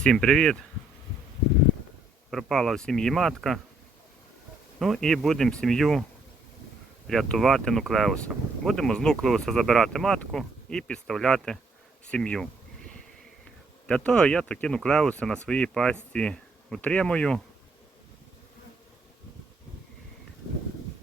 Всім привіт! Пропала в сім'ї матка. Ну і будемо сім'ю рятувати нуклеусом. Будемо з нуклеуса забирати матку і підставляти сім'ю. Для того я такі нуклеуси на своїй пасті утримую.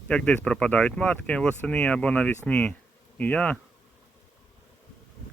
Як десь пропадають матки восени або навесні, і я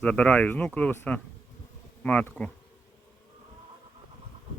забираю з нуклеуса матку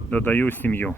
додаю сім'ю.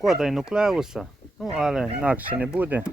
Шкода і нуклеуса, ну але інакше не буде.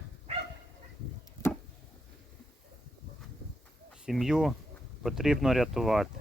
Сім'ю потрібно рятувати.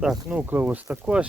Так, нуклеус також,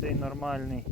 цей нормальний.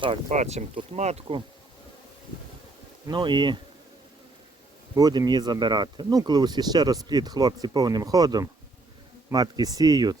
Так, бачимо тут матку. Ну і будемо її забирати. Ну, Нуклеус іще розпліт хлопці повним ходом. Матки сіють.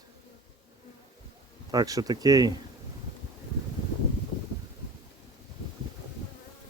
Так що такий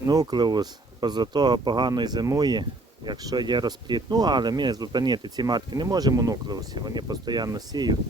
нуклеус поза того погано зимує, якщо є розпліт. Ну, але ми зупинити ці матки не можемо нуклеусі, вони постійно сіють.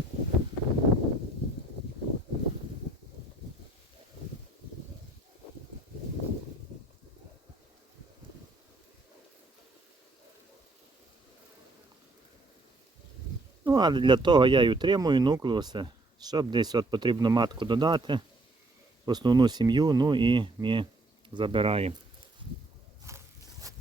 Але для того я і утримую нуклеуси, щоб десь от потрібно матку додати, основну сім'ю, ну і ми забираємо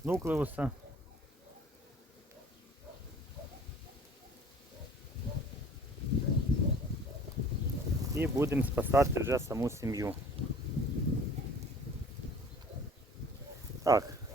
нуклеуса. І будемо спасати вже саму сім'ю. Так,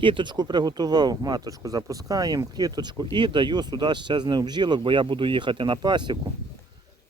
Кліточку приготував, маточку запускаємо, кліточку і даю сюди ще з необжілок, бо я буду їхати на пасіку,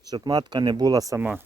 щоб матка не була сама.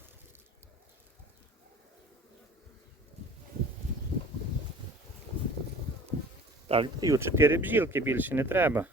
Так, даю 4 бджілки, більше не треба.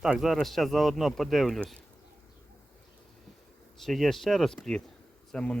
Так, зараз ще заодно подивлюсь, чи є ще розпліт в цьому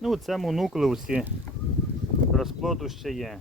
Ну, у цьому нуклеусі розплоду ще є.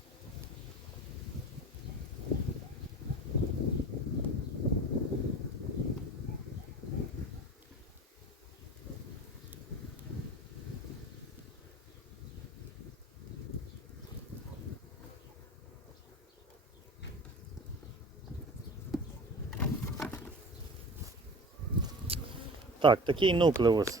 Так, такий нуклеус.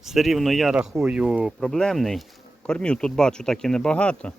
Все рівно я рахую проблемний. Кормів тут бачу так і небагато.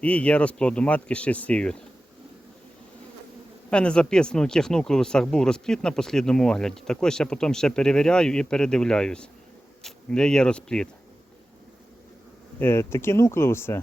І є розплоду матки ще сіють. У мене записано, у яких нуклеусах був розпліт на послідному огляді. Також я потім ще перевіряю і передивляюсь, де є розпліт. Е, такі нуклеуси,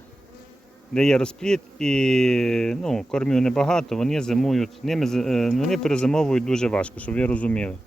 де є розпліт і ну, кормів небагато, вони зимують, ними, е, вони перезимовують дуже важко, щоб ви розуміли.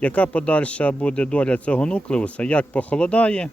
Яка подальша буде доля цього нуклеуса? Як похолодає,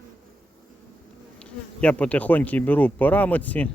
я потихоньку беру по рамоці,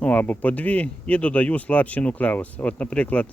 ну або по дві, і додаю слабші нуклеуси. От, наприклад,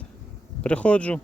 приходжу,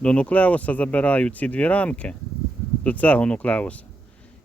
до нуклеуса забираю ці дві рамки до цього нуклеуса.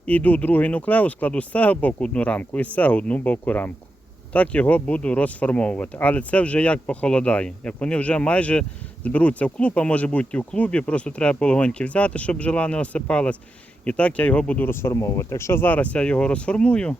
І йду другий нуклеус, кладу з цього боку одну рамку і з цього одну боку рамку. Так його буду розформовувати. Але це вже як похолодає. Як вони вже майже зберуться в клуб, а може бути і в клубі, просто треба полегоньки взяти, щоб бджола не осипалась. І так я його буду розформовувати. Якщо зараз я його розформую,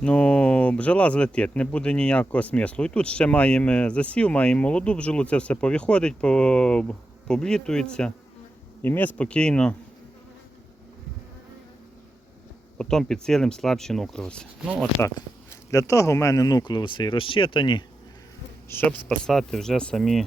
ну, бджола злетить, не буде ніякого смислу. І тут ще маємо засів, маємо молоду бджолу, це все повиходить, поблітується. І ми спокійно потім підсилимо слабші нуклеуси. Ну, отак. Для того в мене нуклеуси розчитані, щоб спасати вже самі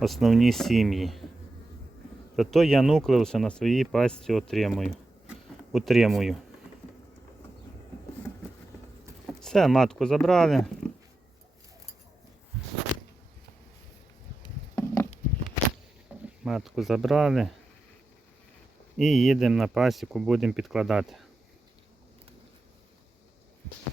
основні сім'ї. Зато я нуклеуси на своїй пасті отримую. утримую. Все, матку забрали. Матку забрали. І їдемо на пасіку, будемо підкладати.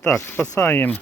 Так, спасаємо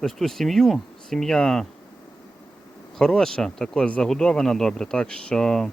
ось ту сім'ю. Сім'я хороша, також загодована добре, так що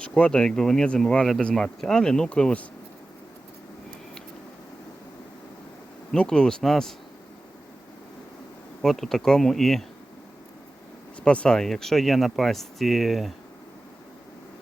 шкода, якби вони зимували без матки. Але нуклеус. Нуклеус нас от у такому і спасає. Якщо є на пасті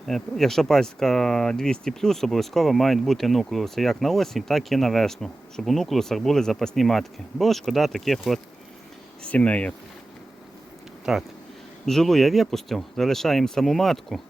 Е, Якщо паська 200 обов'язково мають бути нуклеуси як на осінь, так і на весну, щоб у нуклеусах були запасні матки. Бо шкода таких от сімейок. Так, бджолу я випустив, залишаємо саму матку.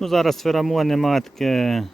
Ну, Зараз феромони матки е,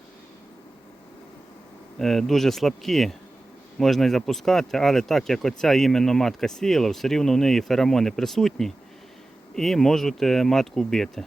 дуже слабкі, можна і запускати, але так як оця іменно матка сіяла, все рівно в неї феромони присутні і можуть е, матку вбити.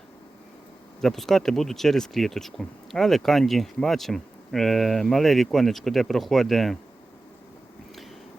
Запускати буду через кліточку. Але канді, бачимо, е, мале віконечко, де проходить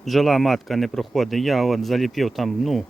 бджола матка не проходить. Я от заліпив там ну,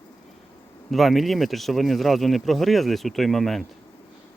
2 мм, щоб вони зразу не прогризлись у той момент.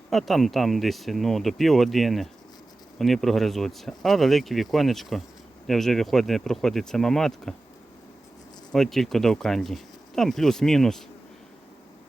А там там десь ну, до пів години вони прогризуться. А велике віконечко, де вже виходить, проходить сама матка, от тільки до канді. Там плюс-мінус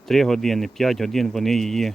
3 години, 5 годин вони її.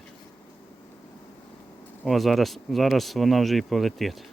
О, зараз, зараз вона вже і полетить.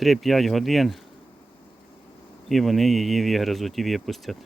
3-5 годин і вони її вигризуть і випустять.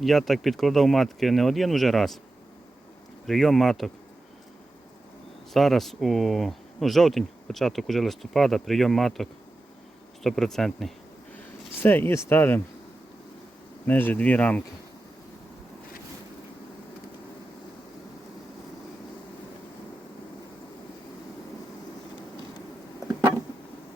Я так підкладав матки не один вже раз. Прийом маток. Зараз у ну, жовтень, початок уже листопада, прийом маток 100%. Все, і ставимо межі дві рамки.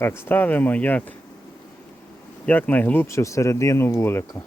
Так, ставимо як, як найглубше всередину вулика.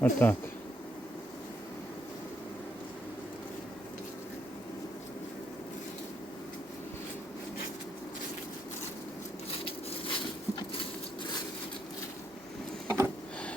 Отак.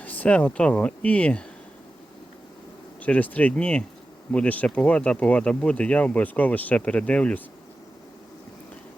Все готово. І через три дні буде ще погода, погода буде, я обов'язково ще передивлюсь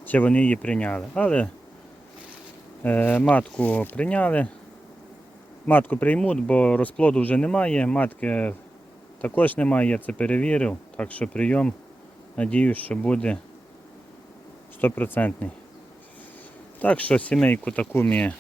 чи вони її прийняли. Але е, матку прийняли. Матку приймуть, бо розплоду вже немає, матки також немає, я це перевірив, так що прийом, надіюсь, що буде стопроцентний. Так що сімейку таку ми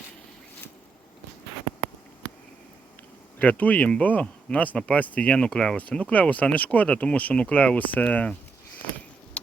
рятуємо, бо у нас на пасті є нуклеуси. Нуклеуса не шкода, тому що нуклеуси,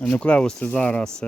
нуклеуси зараз.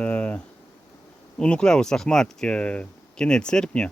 У нуклеусах матки кінець серпня,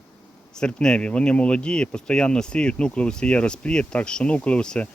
серпневі, вони молоді, постійно сіють, нуклеуси є розплід, так що нуклеуси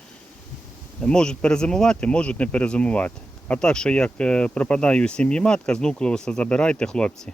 можуть перезимувати, можуть не перезимувати. А так, що як е, пропадає у сім'ї матка, з нуклеуса забирайте хлопці.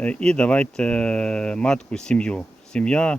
Е, І давайте е, матку сім'ю. Сім'я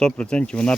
100% вона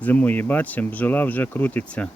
перезимує. Бачимо, бджола вже крутиться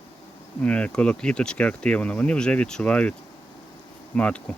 коло кліточки активно, вони вже відчувають матку.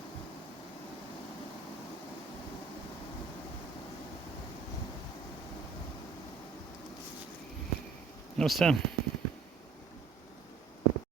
Ну все.